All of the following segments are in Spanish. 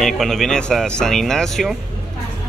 Eh, cuando vienes a San Ignacio,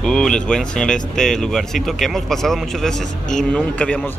uh, les voy a enseñar este lugarcito que hemos pasado muchas veces y nunca habíamos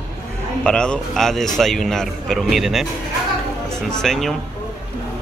parado a desayunar. Pero miren, eh, les enseño.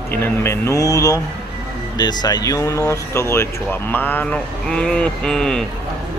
Tienen menudo, desayunos, todo hecho a mano.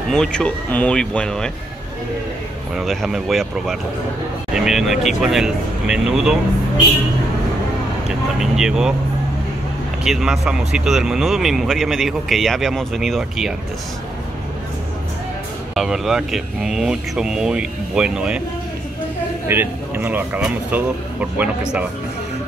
Mucho, muy bueno, eh. Bueno, déjame, voy a probarlo. Y miren aquí con el menudo, que también llegó. Aquí es más famosito del menudo. Mi mujer ya me dijo que ya habíamos venido aquí antes. La verdad que mucho, muy bueno, ¿eh? Miren, ya no lo acabamos todo por bueno que estaba.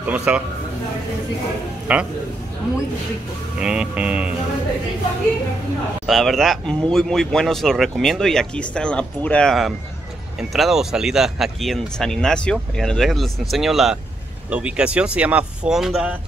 ¿Cómo estaba? ¿Ah? Muy rico. Uh -huh. La verdad, muy, muy bueno, se lo recomiendo. Y aquí está la pura entrada o salida aquí en San Ignacio. Les enseño la, la ubicación. Se llama Fonda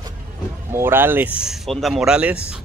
Morales. Fonda Morales.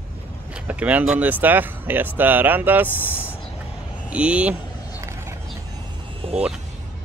Para que vean dónde está. Allá está Arandas. Y por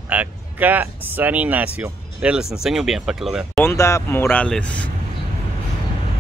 acá San Ignacio. Les enseño bien para que lo vean. Fonda Morales.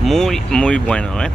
Muy, muy bueno, ¿eh?